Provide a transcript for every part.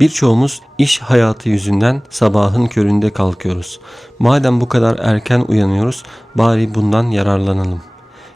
Birçoğumuz iş hayatı yüzünden sabahın köründe kalkıyoruz. Madem bu kadar erken uyanıyoruz, bari bundan yararlanalım.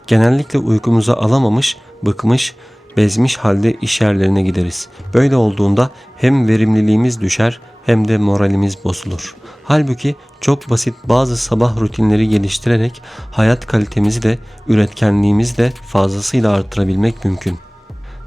Genellikle uykumuzu alamamış, bıkmış, bezmiş halde iş yerlerine gideriz. Böyle olduğunda hem verimliliğimiz düşer hem de moralimiz bozulur. Halbuki çok basit bazı sabah rutinleri geliştirerek hayat kalitemizi de üretkenliğimizi de fazlasıyla artırabilmek mümkün.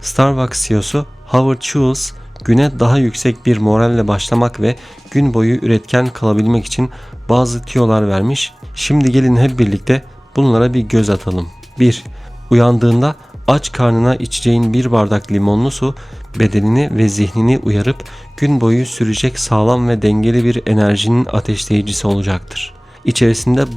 Starbucks CEO'su Howard Schultz güne daha yüksek bir moralle başlamak ve gün boyu üretken kalabilmek için bazı tiyolar vermiş. Şimdi gelin hep birlikte bunlara bir göz atalım. 1. Uyandığında aç karnına içeceğin bir bardak limonlu su bedenini ve zihnini uyarıp gün boyu sürecek sağlam ve dengeli bir enerjinin ateşleyicisi olacaktır. İçerisinde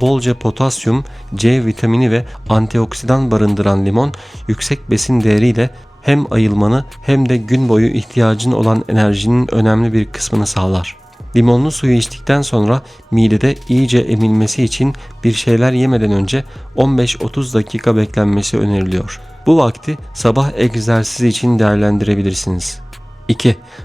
bolca potasyum, C vitamini ve antioksidan barındıran limon yüksek besin değeriyle hem ayılmanı hem de gün boyu ihtiyacın olan enerjinin önemli bir kısmını sağlar. Limonlu suyu içtikten sonra midede iyice emilmesi için bir şeyler yemeden önce 15-30 dakika beklenmesi öneriliyor. Bu vakti sabah egzersizi için değerlendirebilirsiniz. 2.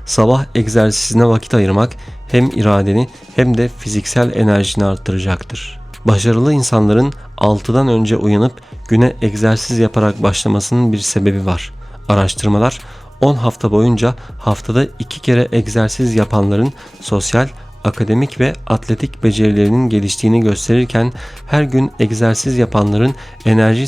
Sabah egzersizine vakit ayırmak hem iradeni hem de fiziksel enerjini arttıracaktır. Başarılı insanların 6'dan önce uyanıp güne egzersiz yaparak başlamasının bir sebebi var. Araştırmalar 10 hafta boyunca haftada 2 kere egzersiz yapanların sosyal, akademik ve atletik becerilerinin geliştiğini gösterirken her gün egzersiz yapanların enerji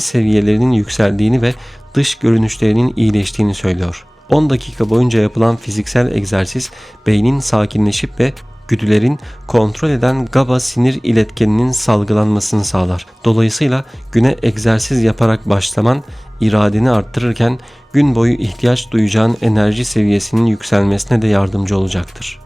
seviyelerinin yükseldiğini ve dış görünüşlerinin iyileştiğini söylüyor. 10 dakika boyunca yapılan fiziksel egzersiz beynin sakinleşip ve güdülerin kontrol eden GABA sinir iletkeninin salgılanmasını sağlar. Dolayısıyla güne egzersiz yaparak başlaman iradeni arttırırken gün boyu ihtiyaç duyacağın enerji seviyesinin yükselmesine de yardımcı olacaktır.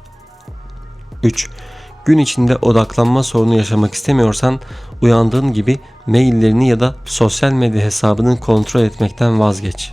3. Gün içinde odaklanma sorunu yaşamak istemiyorsan uyandığın gibi maillerini ya da sosyal medya hesabını kontrol etmekten vazgeç.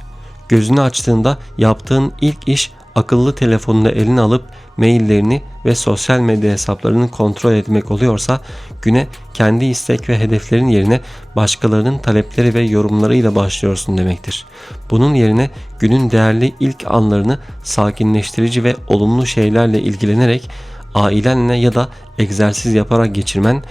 Gözünü açtığında yaptığın ilk iş akıllı telefonunu eline alıp maillerini ve sosyal medya hesaplarını kontrol etmek oluyorsa güne kendi istek ve hedeflerin yerine başkalarının talepleri ve yorumlarıyla başlıyorsun demektir. Bunun yerine günün değerli ilk anlarını sakinleştirici ve olumlu şeylerle ilgilenerek ailenle ya da egzersiz yaparak geçirmen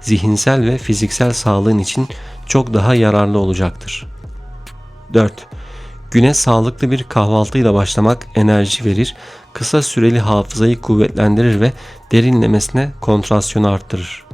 zihinsel ve fiziksel sağlığın için çok daha yararlı olacaktır. 4. Güne sağlıklı bir kahvaltıyla başlamak enerji verir, kısa süreli hafızayı kuvvetlendirir ve derinlemesine kontrasyonu arttırır.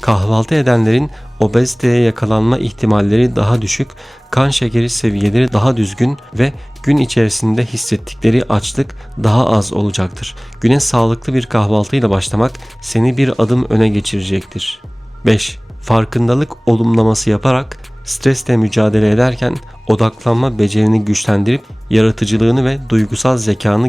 Kahvaltı edenlerin obeziteye yakalanma ihtimalleri daha düşük, kan şekeri seviyeleri daha düzgün ve gün içerisinde hissettikleri açlık daha az olacaktır. Güne sağlıklı bir kahvaltıyla başlamak seni bir adım öne geçirecektir. 5. Farkındalık olumlaması yaparak stresle mücadele ederken odaklanma becerini güçlendirip yaratıcılığını ve duygusal zekanı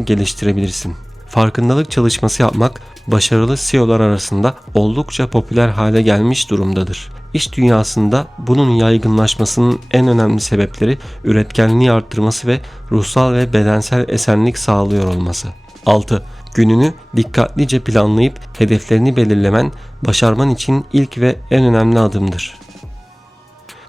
geliştirebilirsin. Farkındalık çalışması yapmak başarılı CEO'lar arasında oldukça popüler hale gelmiş durumdadır. İş dünyasında bunun yaygınlaşmasının en önemli sebepleri üretkenliği arttırması ve ruhsal ve bedensel esenlik sağlıyor olması. 6. Gününü dikkatlice planlayıp hedeflerini belirlemen başarman için ilk ve en önemli adımdır.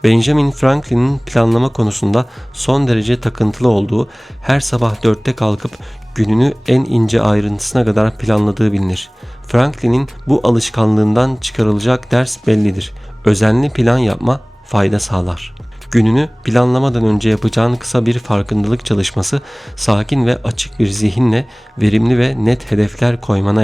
Benjamin Franklin'in planlama konusunda son derece takıntılı olduğu, her sabah dörtte kalkıp gününü en ince ayrıntısına kadar planladığı bilinir. Franklin'in bu alışkanlığından çıkarılacak ders bellidir. Özenli plan yapma fayda sağlar. Gününü planlamadan önce yapacağın kısa bir farkındalık çalışması sakin ve açık bir zihinle verimli ve net hedefler koymana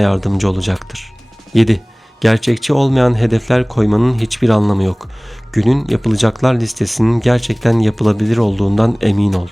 yardımcı olacaktır. 7. Gerçekçi olmayan hedefler koymanın hiçbir anlamı yok. Günün yapılacaklar listesinin gerçekten yapılabilir olduğundan emin ol.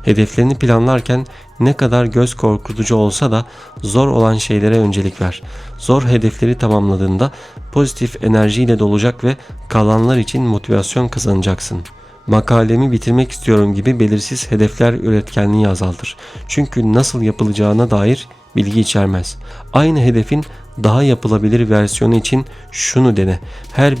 Hedeflerini planlarken ne kadar göz korkutucu olsa da zor olan şeylere öncelik ver. Zor hedefleri tamamladığında pozitif enerjiyle dolacak ve kalanlar için motivasyon kazanacaksın. Makalemi bitirmek istiyorum gibi belirsiz hedefler üretkenliği azaltır. Çünkü nasıl yapılacağına dair bilgi içermez. Aynı hedefin daha yapılabilir versiyonu için şunu dene. Her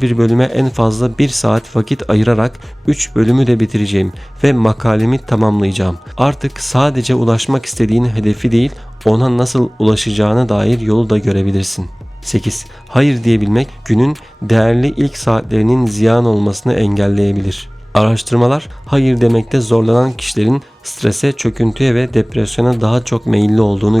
bir bölüme en fazla 1 saat vakit ayırarak 3 bölümü de bitireceğim ve makalemi tamamlayacağım. Artık sadece ulaşmak istediğin hedefi değil, ona nasıl ulaşacağına dair yolu da görebilirsin. 8. Hayır diyebilmek günün değerli ilk saatlerinin ziyan olmasını engelleyebilir. Araştırmalar hayır demekte zorlanan kişilerin strese, çöküntüye ve depresyona daha çok meyilli olduğunu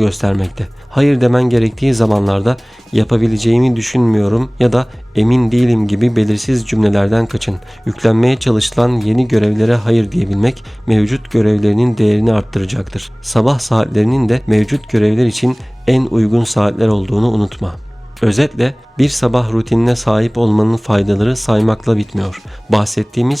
göstermekte. Hayır demen gerektiği zamanlarda yapabileceğimi düşünmüyorum ya da emin değilim gibi belirsiz cümlelerden kaçın. Yüklenmeye çalışılan yeni görevlere hayır diyebilmek mevcut görevlerinin değerini arttıracaktır. Sabah saatlerinin de mevcut görevler için en uygun saatler olduğunu unutma. Özetle bir sabah rutinine sahip olmanın faydaları saymakla bitmiyor. Bahsettiğimiz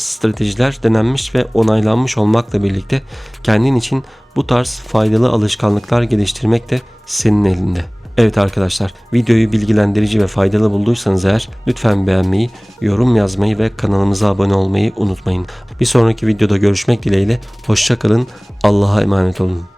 stratejiler denenmiş ve onaylanmış olmakla birlikte kendin için bu tarz faydalı alışkanlıklar geliştirmek de senin elinde. Evet arkadaşlar videoyu bilgilendirici ve faydalı bulduysanız eğer lütfen beğenmeyi, yorum yazmayı ve kanalımıza abone olmayı unutmayın. Bir sonraki videoda görüşmek dileğiyle hoşçakalın, Allah'a emanet olun.